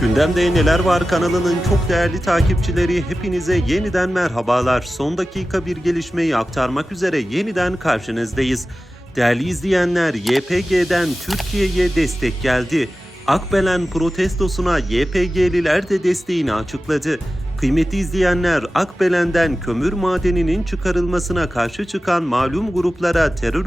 Gündemde Neler Var kanalının çok değerli takipçileri hepinize yeniden merhabalar. Son dakika bir gelişmeyi aktarmak üzere yeniden karşınızdayız. Değerli izleyenler YPG'den Türkiye'ye destek geldi. Akbelen protestosuna YPG'liler de desteğini açıkladı. Kıymetli izleyenler, Akbelen'den kömür madeninin çıkarılmasına karşı çıkan malum gruplara terör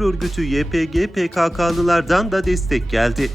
örgütü YPG PKK'lılardan da destek geldi.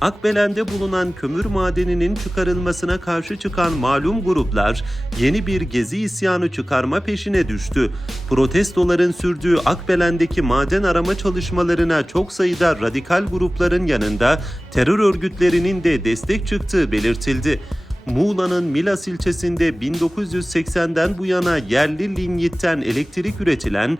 Akbelen'de bulunan kömür madeninin çıkarılmasına karşı çıkan malum gruplar yeni bir gezi isyanı çıkarma peşine düştü. Protestoların sürdüğü Akbelen'deki maden arama çalışmalarına çok sayıda radikal grupların yanında terör örgütlerinin de destek çıktığı belirtildi. Muğla'nın Milas ilçesinde 1980'den bu yana yerli linyitten elektrik üretilen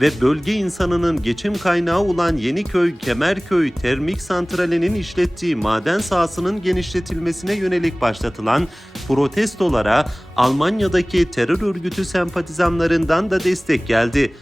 ve bölge insanının geçim kaynağı olan Yeniköy Kemerköy Termik Santrali'nin işlettiği maden sahasının genişletilmesine yönelik başlatılan protestolara Almanya'daki terör örgütü sempatizanlarından da destek geldi.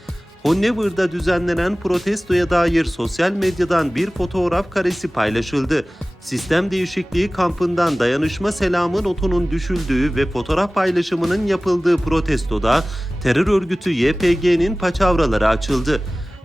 Honnever'da düzenlenen protestoya dair sosyal medyadan bir fotoğraf karesi paylaşıldı. Sistem değişikliği kampından dayanışma selamı notunun düşüldüğü ve fotoğraf paylaşımının yapıldığı protestoda terör örgütü YPG'nin paçavraları açıldı.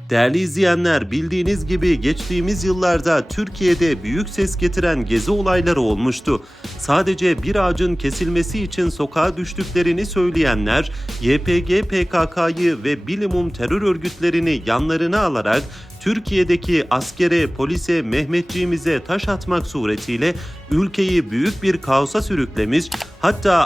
Değerli izleyenler bildiğiniz gibi geçtiğimiz yıllarda Türkiye'de büyük ses getiren gezi olayları olmuştu. Sadece bir ağacın kesilmesi için sokağa düştüklerini söyleyenler YPG PKK'yı ve bilimum terör örgütlerini yanlarına alarak Türkiye'deki askere, polise, Mehmetçiğimize taş atmak suretiyle ülkeyi büyük bir kaosa sürüklemiş, hatta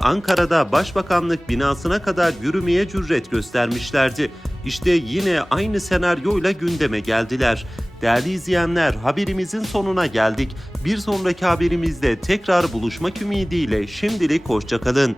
Ankara'da başbakanlık binasına kadar yürümeye cüret göstermişlerdi. İşte yine aynı senaryoyla gündeme geldiler. Değerli izleyenler haberimizin sonuna geldik. Bir sonraki haberimizde tekrar buluşmak ümidiyle şimdilik hoşçakalın.